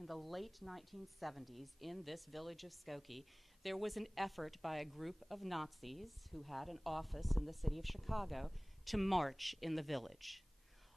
in the late 1970s in this village of Skokie, there was an effort by a group of Nazis who had an office in the city of Chicago to march in the village.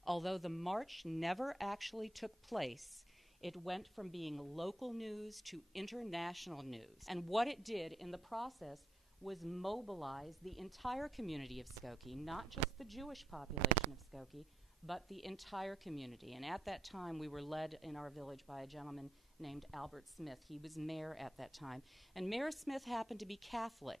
Although the march never actually took place, it went from being local news to international news. And what it did in the process was mobilize the entire community of Skokie, not just the Jewish population of Skokie, but the entire community. And at that time, we were led in our village by a gentleman named Albert Smith. He was mayor at that time. And Mayor Smith happened to be Catholic,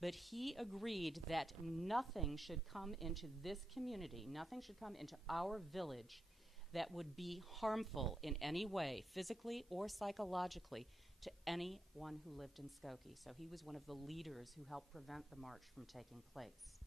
but he agreed that nothing should come into this community, nothing should come into our village that would be harmful in any way, physically or psychologically, to anyone who lived in Skokie. So he was one of the leaders who helped prevent the march from taking place.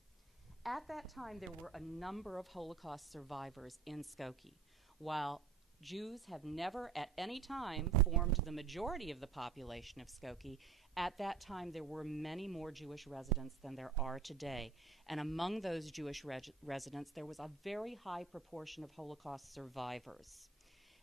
At that time, there were a number of Holocaust survivors in Skokie. While Jews have never at any time formed the majority of the population of Skokie, at that time there were many more Jewish residents than there are today. And among those Jewish residents, there was a very high proportion of Holocaust survivors.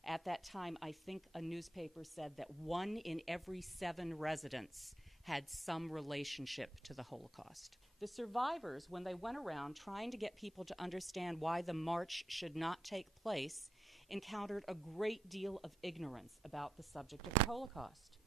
At that time, I think a newspaper said that one in every seven residents had some relationship to the Holocaust. The survivors, when they went around trying to get people to understand why the march should not take place, encountered a great deal of ignorance about the subject of the Holocaust.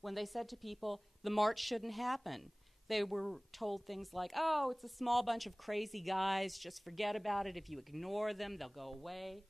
When they said to people, the march shouldn't happen, they were told things like, oh, it's a small bunch of crazy guys, just forget about it. If you ignore them, they'll go away.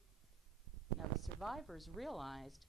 Now, the survivors realized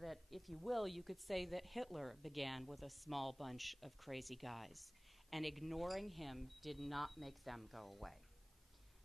that, if you will, you could say that Hitler began with a small bunch of crazy guys, and ignoring him did not make them go away.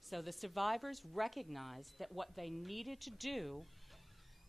So the survivors recognized that what they needed to do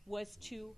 was to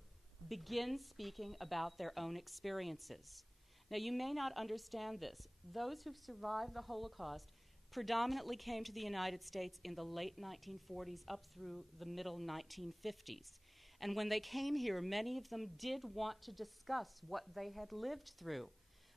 begin speaking about their own experiences. Now, you may not understand this. Those who've survived the Holocaust predominantly came to the United States in the late 1940s up through the middle 1950s. And when they came here, many of them did want to discuss what they had lived through.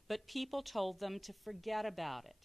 But people told them to forget about it.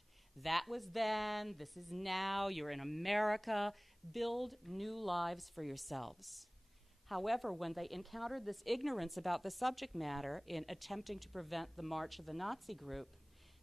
That was then, this is now, you're in America. Build new lives for yourselves. However, when they encountered this ignorance about the subject matter in attempting to prevent the march of the Nazi group,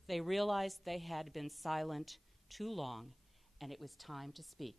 they realized they had been silent too long and it was time to speak.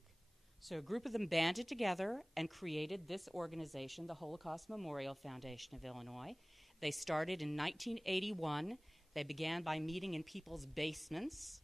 So a group of them banded together and created this organization, the Holocaust Memorial Foundation of Illinois. They started in 1981. They began by meeting in people's basements.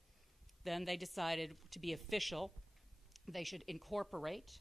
Then they decided to be official, they should incorporate,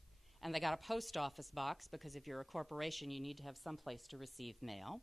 and they got a post office box because if you're a corporation, you need to have some place to receive mail.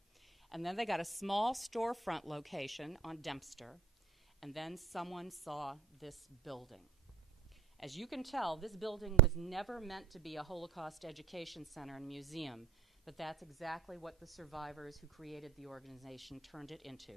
And then they got a small storefront location on Dempster, and then someone saw this building. As you can tell, this building was never meant to be a Holocaust education center and museum, but that's exactly what the survivors who created the organization turned it into.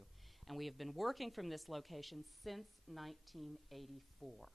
And we have been working from this location since 1984.